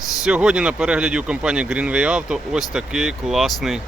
Сьогодні на перегляді у компанії Greenway Auto ось такий класний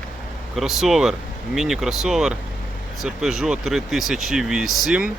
кросовер. Міні-кросовер. Це Peugeot 3008,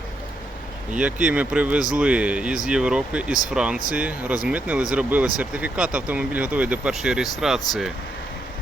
який ми привезли із Європи, із Франції. Розмитнили, зробили сертифікат. Автомобіль готовий до першої реєстрації.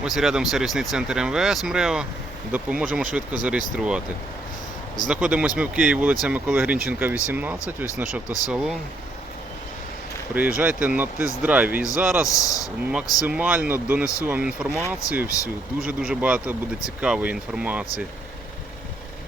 Ось рядом сервісний центр МВС МРЕО. Допоможемо швидко зареєструвати. Знаходимося ми в Києві, вулиця Миколи Грінченка, 18. Ось наш автосалон. Приїжджайте на тест-драйв. І зараз максимально донесу вам інформацію всю. Дуже-дуже багато буде цікавої інформації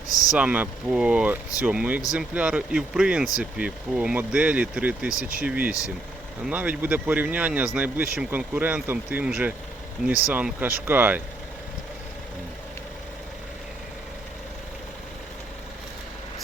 саме по цьому екземпляру і в принципі по моделі 3008. Навіть буде порівняння з найближчим конкурентом, тим же Nissan Qashqai.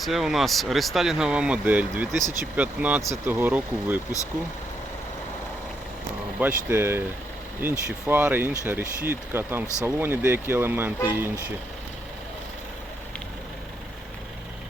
Це у нас рестайлінгова модель 2015 року випуску. Бачите, інші фари, інша решітка, там в салоні деякі елементи інші.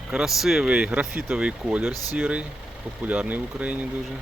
Красивий графітовий колір сірий, популярний в Україні дуже.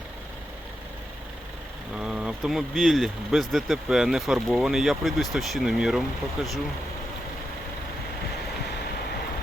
Автомобіль без ДТП, не фарбований. Я пройдусь товщиноміром, покажу.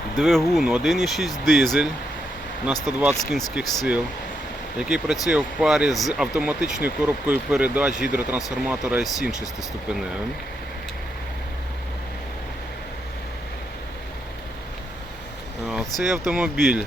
Двигун 1,6 дизель на 120 кінських сил, який працює в парі з автоматичною коробкою передач гідротрансформатора S7 шестиступеневим. Цей автомобіль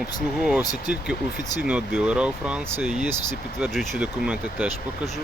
обслуговувався тільки у офіційного дилера у Франції. Є всі підтверджуючі документи, теж покажу.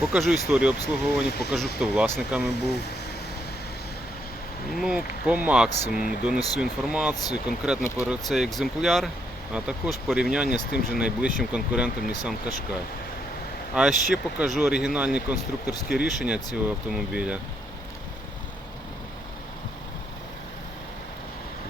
Покажу історію обслуговування, покажу, хто власниками був. Ну, по максимуму донесу інформацію конкретно про цей екземпляр, а також порівняння з тим же найближчим конкурентом Nissan Qashqai. А ще покажу оригінальні конструкторські рішення цього автомобіля,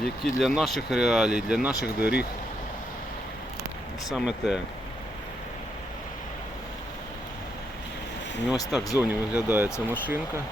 які для наших реалій, для наших доріг саме те. І ось так зовні виглядає ця машинка.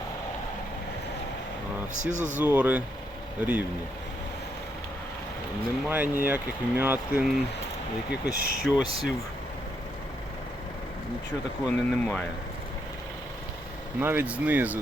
Всі зазори рівні. Немає ніяких вмятин, якихось щосів. Нічого такого не немає. Навіть знизу,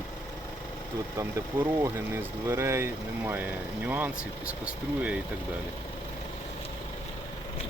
тут там де пороги, низ дверей, немає нюансів, піскострує і так далі.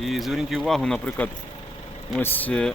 І зверніть увагу, наприклад, ось е,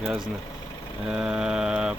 грязне. Е,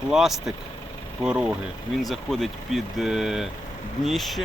пластик пороги, він заходить під е, дніще,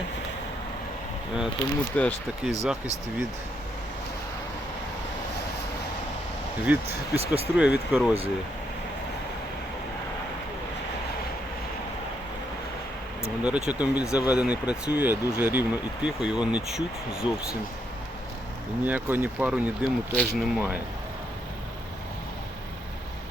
е, тому теж такий захист від, від піскоструя від корозії. До речі, автомобіль заведений працює дуже рівно і тихо, його не чуть зовсім. І ніякого ні пару, ні диму теж немає.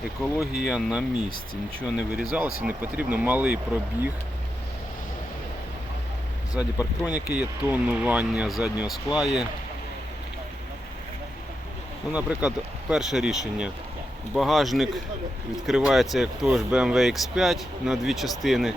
Екологія на місці, нічого не вирізалося, не потрібно, малий пробіг. Ззаді парктроніки є, тонування заднього скла є. Ну, наприклад, перше рішення. Багажник відкривається як того ж BMW X5 на дві частини.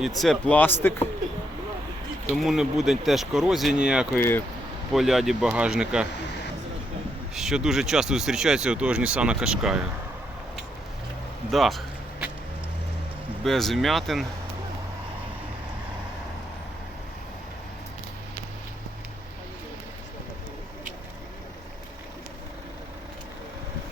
І це пластик, тому не буде теж корозії ніякої по ляді багажника, що дуже часто зустрічається у того ж Nissan Qashqai. Дах без вмятин.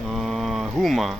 Е, Гума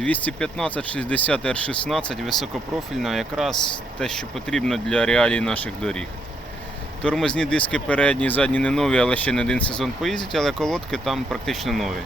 215-60 R16 високопрофільна, якраз те, що потрібно для реалій наших доріг. Тормозні диски передні задні не нові, але ще не один сезон поїздять, але колодки там практично нові.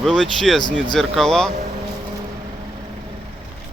Величезні дзеркала.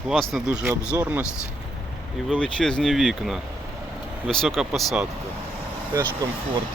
Класна дуже обзорність і величезні вікна. Висока посадка. Теж комфорт.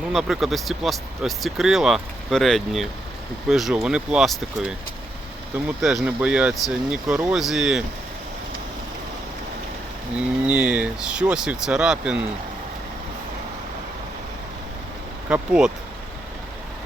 Ну, наприклад, ось ці, пласт... ось ці крила передні у Peugeot, вони пластикові. Тому теж не бояться ні корозії, ні щосів, царапін. Капот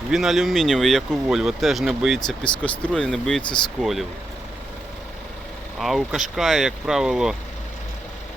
Він алюмінієвий, як у Volvo, теж не боїться піскоструї, не боїться сколів. А у Кашкая, як правило,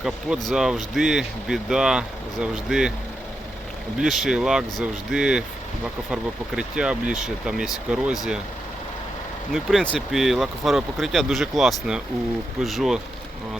капот завжди біда, завжди ближчий лак, завжди лакофарбопокриття ближче, там є корозія. Ну і в принципі лакофарбове покриття дуже класне у Peugeot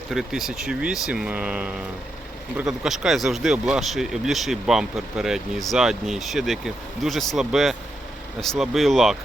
3008. Наприклад, у Кашкай завжди обліший бампер передній, задній, ще деякі дуже слабе, слабий лак.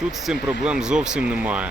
Тут з цим проблем зовсім немає.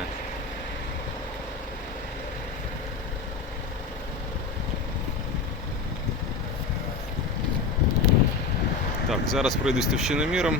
Так, зараз пройдусь товщиноміром.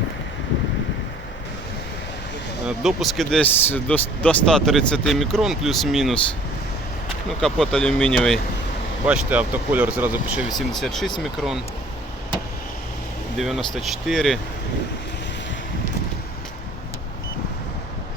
Е, Допуски десь до 130 мікрон плюс-мінус. Ну, капот алюмінієвий. Бачите, автокольор зразу пише 86 мікрон. 94.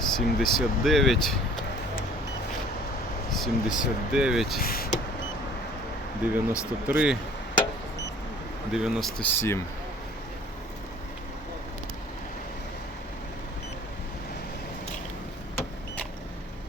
79. 79. 93. 97.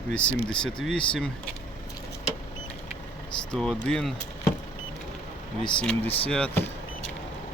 Вісімдесят вісім, сто один, вісімдесят,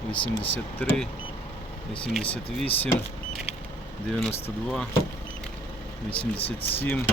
вісімдесят три, вісімдесят вісім, дев'яносто два, вісімдесят сім,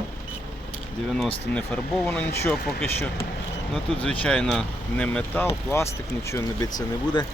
дев'яносто не фарбовано нічого поки що. Ну тут, звичайно, не метал, пластик, нічого не биться не буде.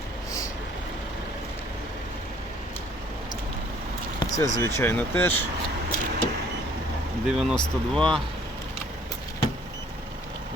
Це, звичайно, теж 92,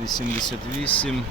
88,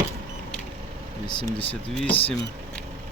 88,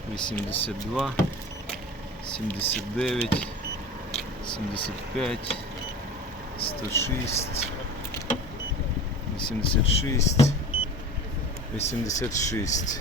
82, 79, 75, 106, 86, 86.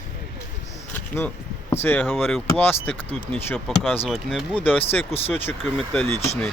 Ну, це я говорив пластик, тут нічого показувати не буде. Ось цей кусочок металічний.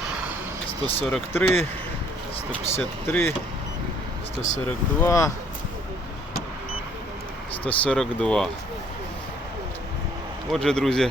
143, 153, 142, 142. Отже, друзі,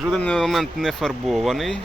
жоден елемент не фарбований.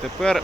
Тепер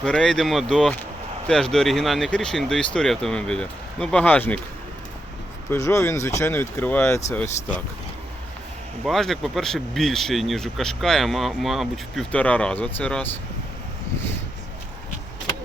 перейдемо до теж до оригінальних рішень, до історії автомобіля. Ну, багажник. Peugeot він, звичайно, відкривається ось так. Багажник, по-перше, більший, ніж у Кашкая, ма- мабуть, в півтора рази це раз.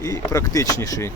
І практичніший.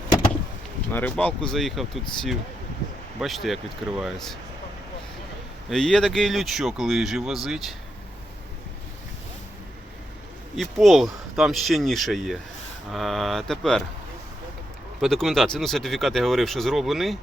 На рибалку заїхав, тут сів. Бачите, як відкривається. Є такий лючок лижі возить. І пол, там ще ніша є. А, тепер по документації, ну сертифікат я говорив, що зроблений.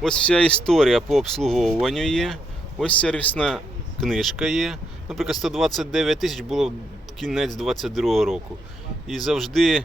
Ось вся історія по обслуговуванню є. Ось сервісна книжка є. Наприклад, 129 тисяч було в кінець 22 року. І завжди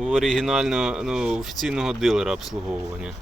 у оригінального ну, офіційного дилера обслуговування.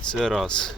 Це раз.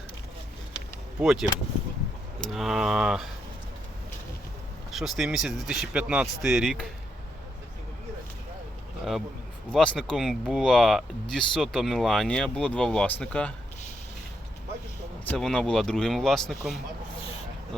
Потім. А, шостий місяць 2015 рік. Е, Власником була Дісото Меланія, було два власника. Це вона була другим власником.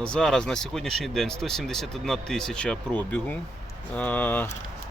Е, Зараз на сьогоднішній день 171 тисяча пробігу.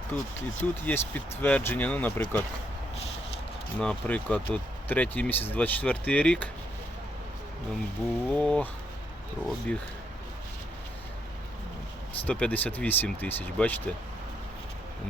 Тут і тут є підтвердження. Ну, наприклад, наприклад, тут третій місяць 24 рік було пробіг 158 тисяч, бачите?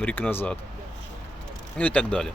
Рік назад. Ну і так далі.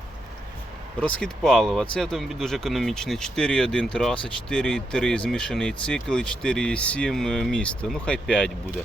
Розхід палива. Цей автомобіль дуже економічний. 4,1 траса, 4,3 змішаний цикл 4,7 місто. Ну хай 5 буде.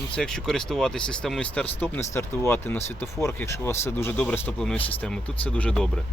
Ну, це якщо користуватися системою старт-стоп, не стартувати на світофорах, якщо у вас все дуже добре з топливною системою. Тут все дуже добре.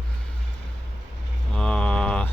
А,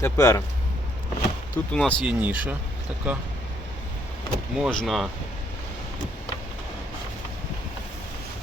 тепер тут у нас є ніша така. Можна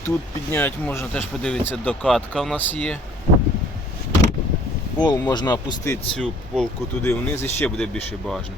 Тут підняти можна теж подивитися, докатка у нас є. Пол можна опустити цю полку туди вниз і ще буде більше багажник.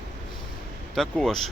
Також,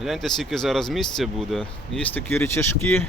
гляньте, скільки зараз місця буде. Є такі речашки.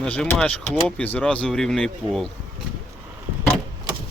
Нажимаєш хлоп і зразу в рівний пол.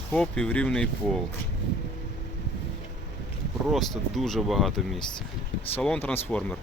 Хоп і в рівний пол. просто дуже багато місця. Салон трансформер.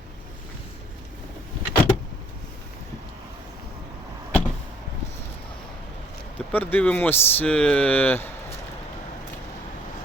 Тепер дивимось е,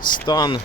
стан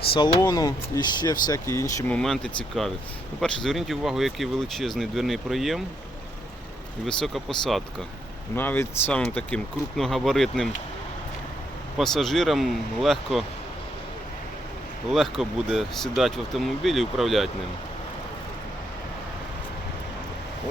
салону і ще всякі інші моменти цікаві. По-перше, зверніть увагу, який величезний дверний проєм і висока посадка. Навіть самим таким крупногабаритним пасажирам легко, легко буде сідати в автомобіль і управляти ним.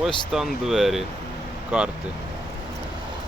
Ось стан двері, карти.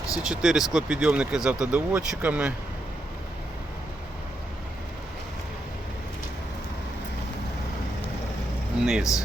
Всі чотири склопідйомники з автодоводчиками. Низ.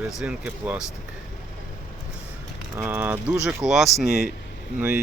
Резинки, пластик. А, Дуже класні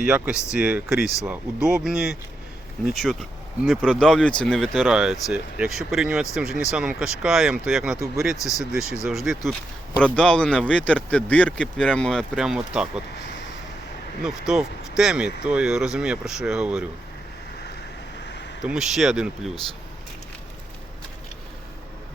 якості крісла. Удобні, нічого тут не продавлюється, не витирається. Якщо порівнювати з тим же Nissan Qashqai, то як на тубуретці сидиш і завжди тут продавлене, витерте, дирки прямо, прямо так. От. Ну, хто в темі, той розуміє, про що я говорю. Тому ще один плюс.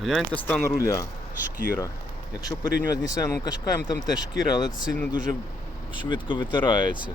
Гляньте стан руля, шкіра. Якщо порівнювати з Nissan Qashqai, там теж шкіра, але сильно дуже швидко витирається.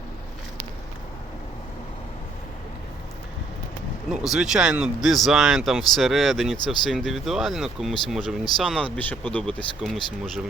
Ну, звичайно, дизайн там всередині це все індивідуально. Комусь може в Nissan більше подобатись, комусь може в,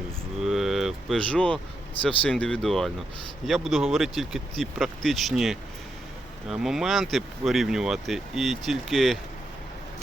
в Peugeot. Це все індивідуально. Я буду говорити тільки ті практичні е, моменти порівнювати, і тільки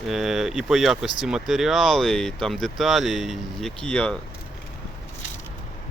е, і по якості матеріали, і там деталі, які я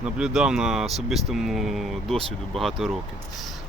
наблюдав на особистому досвіду багато років.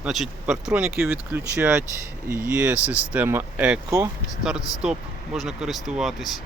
Значить, парктроніки відключать, є система Eco старт-стоп, можна користуватись.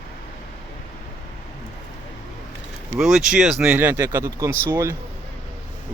Величезний, гляньте, яка тут консоль,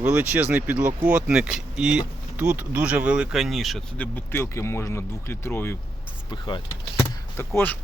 величезний підлокотник і тут дуже велика ніша. Туди бутилки можна двохлітрові впихати. Також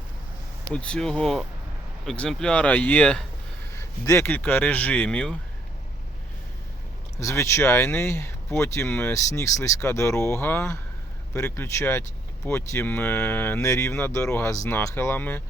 у цього екземпляра є декілька режимів. Звичайний, потім е, сніг слизька дорога переключать, потім е, нерівна дорога з нахилами,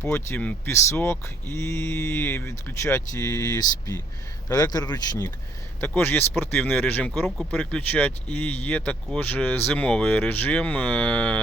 потім пісок і відключать ESP, електроручник. Також є спортивний режим, коробку переключать і є також е, зимовий режим,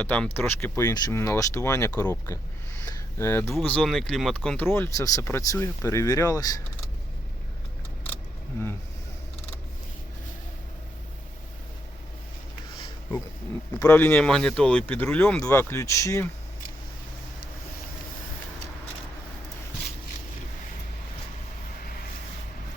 там трошки по-іншому налаштування коробки. Двохзонний клімат-контроль, це все працює, перевірялось. Управління магнітолою під рулем, два ключі.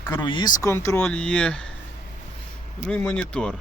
Круїз контроль є. Ну і монітор.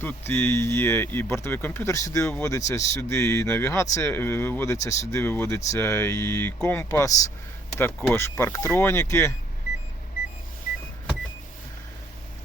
Тут є і бортовий комп'ютер сюди виводиться, сюди і навігація виводиться, сюди виводиться і компас, також парктроніки.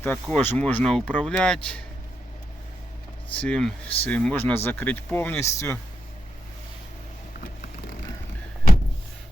Також можна управляти цим всім можна закрити повністю.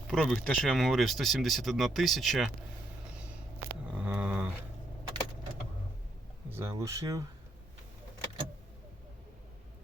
Пробіг, те, що я вам говорив, 171 тисяча. Заглушив.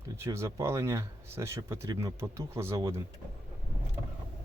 Включив запалення, все, що потрібно, потухло, заводимо.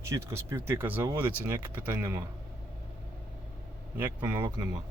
Чітко з півтика заводиться, ніяких питань нема. Ніяких помилок нема.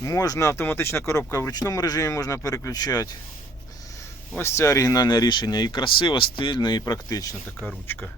Можна автоматична коробка в ручному режимі можна переключати. Ось це оригінальне рішення. І красиво, стильно, і практично така ручка.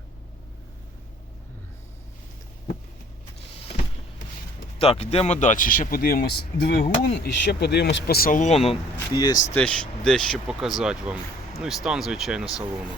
Так, йдемо далі. Ще подивимось двигун і ще подивимось по салону. Є теж дещо показати вам. Ну і стан, звичайно, салону.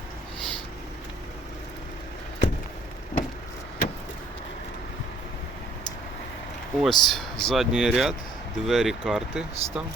Ось задній ряд двері карти стан.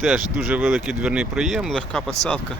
Теж дуже великий дверний проєм, легка посадка.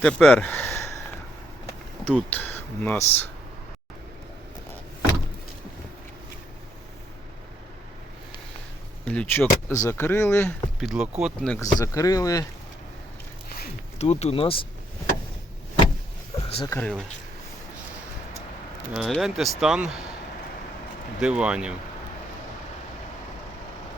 Тепер тут у нас лючок закрили, підлокотник закрили. Тут у нас закрили. Е, гляньте стан диванів.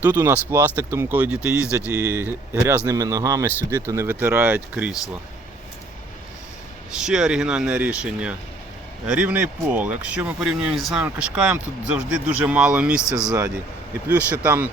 Тут у нас пластик, тому коли діти їздять і грязними ногами сюди, то не витирають крісло. Ще оригінальне рішення. Рівний пол. Якщо ми порівнюємо зі самим кашкаєм, тут завжди дуже мало місця ззаді. І плюс ще там.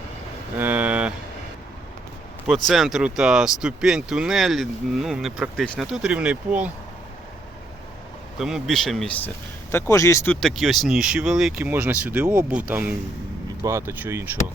Е по центру та ступень, тунель, ну, непрактично. Тут рівний пол, тому більше місця. Також є тут такі ось ніші великі, можна сюди обув там і багато чого іншого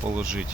положити.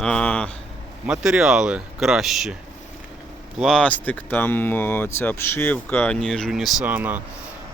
А, матеріали кращі. Пластик, там ця обшивка, ніж у Нісана.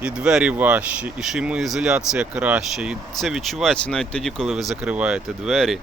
І двері важчі, і шумоізоляція краща. І це відчувається навіть тоді, коли ви закриваєте двері.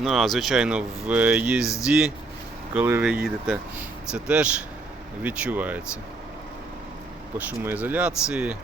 Ну, а звичайно, в їзді, коли ви їдете, це теж відчувається. По шумоізоляції,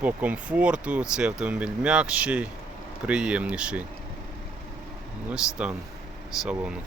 по комфорту, цей автомобіль м'якший, приємніший. Ось стан салону.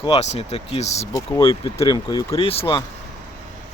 Класні такі з боковою підтримкою крісла.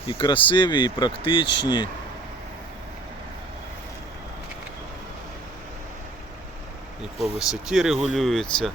І красиві, і практичні. І по висоті регулюються.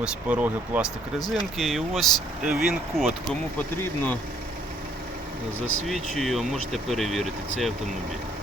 Ось пороги пластик резинки і ось він код. Кому потрібно, засвідчую, можете перевірити цей автомобіль.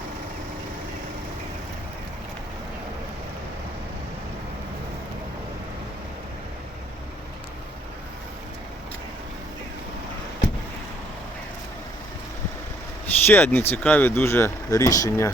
Ще одні цікаві дуже рішення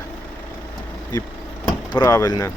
і правильне.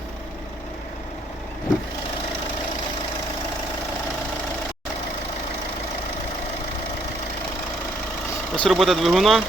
Ось робота двигуна.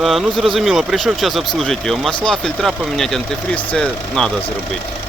Е, Ну, зрозуміло, прийшов час обслужити його. Масла, фільтра поміняти, антифріз, це треба зробити.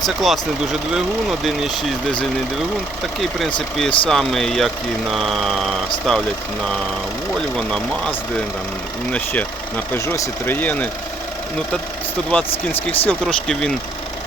Це класний дуже двигун, 1,6 дизельний двигун. Такий, в принципі, самий, як і на, ставлять на Volvo, на Mazda, там, на ще на Peugeot, Citroën. Ну, та 120 кінських сил, трошки він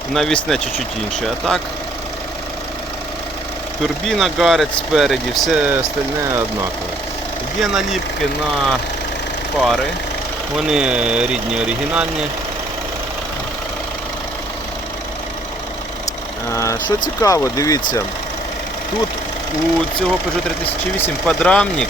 навісне чуть-чуть інше. А так, турбіна гарить спереді, все остальне однакове. Є наліпки на фари, вони рідні оригінальні. Що цікаво, дивіться, тут у цього Peugeot 3008 подрамник,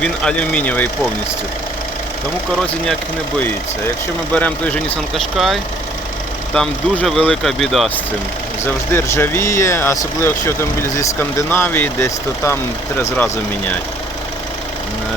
він алюмінієвий повністю. Тому корозії ніяких не боїться. Якщо ми беремо той же Nissan Qashqai, там дуже велика біда з цим. Завжди ржавіє, особливо якщо автомобіль зі Скандинавії десь, то там треба зразу міняти.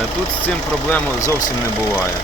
Е, Тут з цим проблем зовсім не буває.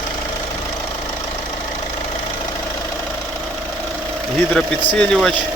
Гідропідсилювач.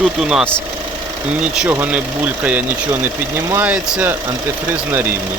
Тут у нас нічого не булькає, нічого не піднімається, антифриз на рівні.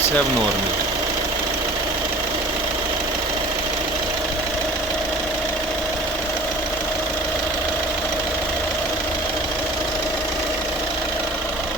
Все в нормі.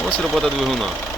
Ось робота двигуна.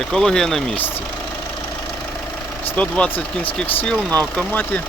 Екологія на місці. 120 кінських сил на автоматі.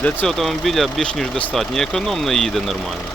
Для цього автомобіля більш ніж достатньо. Економно їде нормально.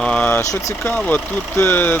А, що цікаво, тут е,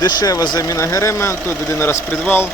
дешева заміна тут один раз підвал.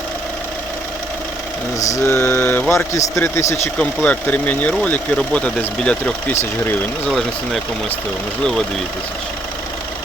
З е, вартість 3000 комплект ремені ролики, робота десь біля 3000 гривень, ну, в залежності на якому СТО, можливо 2000.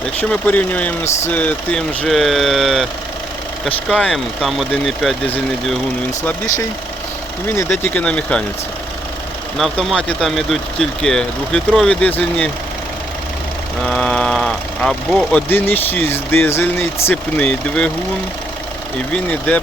Якщо ми порівнюємо з тим же Кашкаєм, там 1,5 дизельний двигун він слабіший, він йде тільки на механіці. На автоматі там йдуть тільки 2-літрові дизельні або 1,6 дизельний цепний двигун, і він йде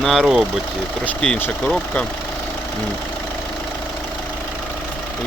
на роботі. Трошки інша коробка.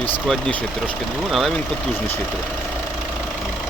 І складніший трошки двигун, але він потужніший трохи.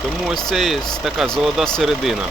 Тому ось це така золота середина.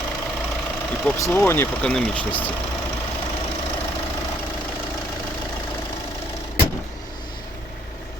І по обслуговуванню, і по економічності.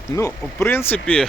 Ну, в принципі,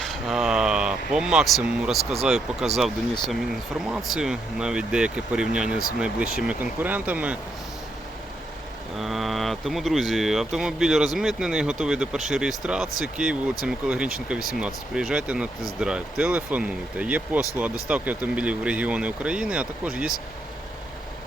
по максимуму розказав і показав, доніс вам інформацію, навіть деяке порівняння з найближчими конкурентами. Тому, друзі, автомобіль розмитнений, готовий до першої реєстрації. Київ, вулиця Миколи Грінченка, 18. Приїжджайте на тест-драйв, телефонуйте. Є послуга доставки автомобілів в регіони України, а також є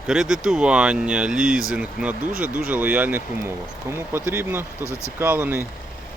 кредитування, лізинг на дуже-дуже лояльних умовах. Кому потрібно, хто зацікавлений,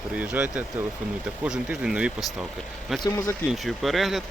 приїжджайте, телефонуйте. Кожен тиждень нові поставки. На цьому закінчую перегляд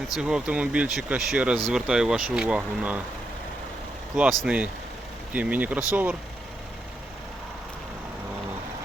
на цього автомобільчика. Ще раз звертаю вашу увагу на класний такий міні-кросовер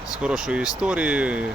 з хорошою історією.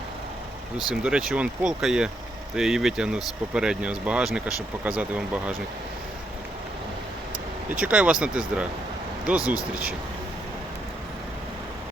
З усім. До речі, вон полка є. То я її витягнув з попереднього з багажника, щоб показати вам багажник. І чекаю вас на тест-драйв. До зустрічі!